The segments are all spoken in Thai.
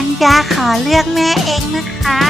ัญาขอเลือกแม่เองนะคะ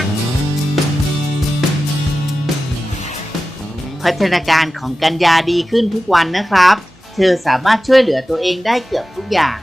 พัฒนาการของกัญญาดีขึ้นทุกวันนะครับ เธอสามารถช่วยเหลือตัวเองได้เกือบทุกอย่าง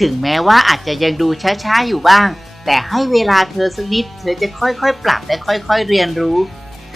ถึงแม้ว่าอาจจะยังดูช้าๆอยู่บ้าง แต่ให้เวลาเธอสักนิด เธอจะค่อยๆ ปรับและค่อยๆ เรียนรู้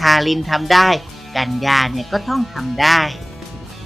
ทารินทำได้ กัญญาเนี่ยก็ต้องทำได้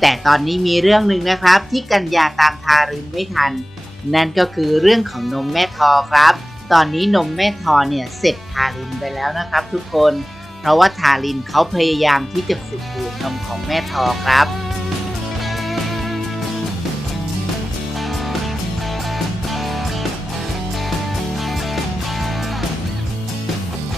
แต่ตอนนี้มีเรื่องหนึ่งนะครับ ที่กัญญาตามทารินไม่ทันนั่นก็คือเรื่องของนมแม่ทอครับ ตอนนี้นมแม่ทอเนี่ยเสร็จทารินไปแล้วนะครับ ทุกคน เพราะว่าทารินเขาพยายามที่จะฝึกดูดนมของแม่ทอครับ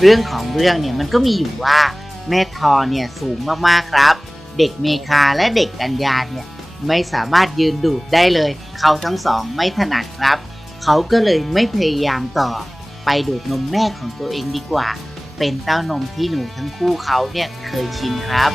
เรื่องของเรื่องเนี่ยมันก็มีอยู่ว่าแม่ทอเนี่ยสูงมากๆครับ เด็กเมคาและเด็กกัญญาเนี่ย ไม่สามารถยืนดูดได้เลย เขาทั้งสองไม่ถนัดครับ เขาก็เลยไม่พยายามต่อ ไปดูดนมแม่ของตัวเองดีกว่า เป็นเต้านมที่หนูทั้งคู่เขาเนี่ยเคยชินครับ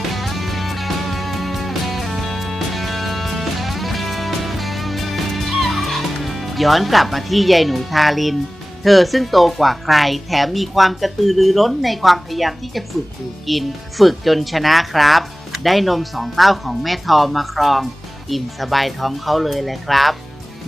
ย้อนกลับมาที่ยายหนูทาริน เธอซึ่งโตกว่าใคร แถมมีความกระตือรือร้นในความพยายามที่จะฝึกดูดกิน ฝึกจนชนะครับ ได้นมสองเต้าของแม่ทอมาครอง อิ่มสบายท้องเขาเลยแหละครับ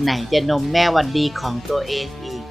ไหนจะนมแม่วันดีของตัวเองอีก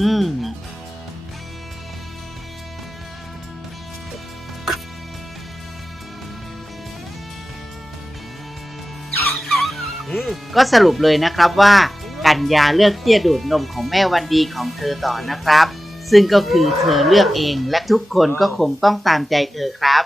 อืมก็สรุปเลยนะครับว่ากัญญาเลือกที่จะดูดนมของแม่วันดีของเธอต่อนะครับ ซึ่งก็คือเธอเลือกเองและทุกคนก็คงต้องตามใจเธอครับ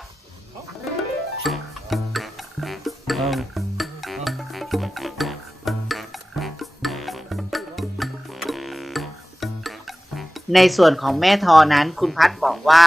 ในส่วนของแม่ทอนั้นคุณพัดบอกว่า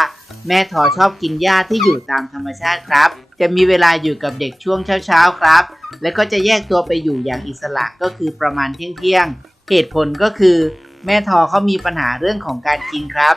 แม่ทอชอบกินหญ้าที่อยู่ตามธรรมชาติครับ จะมีเวลาอยู่กับเด็กช่วงเช้าๆครับ แล้วก็จะแยกตัวไปอยู่อย่างอิสระก็คือประมาณเที่ยงๆเหตุผลก็คือ แม่ทอเขามีปัญหาเรื่องของการกินครับ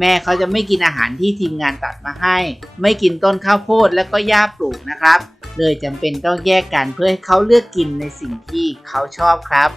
แม่เขาจะไม่กินอาหารที่ทีมงานตัดมาให้ ไม่กินต้นข้าวโพดและก็หญ้าปลูกนะครับ เลยจำเป็นต้องแยกกันเพื่อให้เขาเลือกกินในสิ่งที่เขาชอบครับ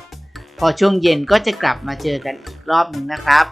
พอช่วงเย็นก็จะกลับมาเจอกันอีกรอบหนึ่งนะครับ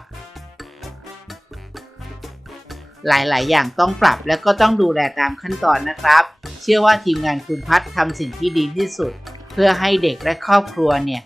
หลาย ๆ อย่างต้องปรับและก็ต้องดูแลตามขั้นตอนนะครับ เชื่อว่าทีมงานคุณพัฒทำสิ่งที่ดีที่สุด เพื่อให้เด็กและครอบครัวเนี่ย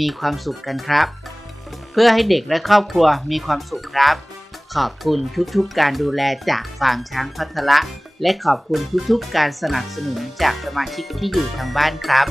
มีความสุขกันครับ เพื่อให้เด็กและครอบครัวมีความสุขครับ ขอบคุณทุก ๆ การดูแลจากฟาร์มช้างพัทละและขอบคุณทุกๆ การสนับสนุนจากสมาชิกที่อยู่ทางบ้านครับ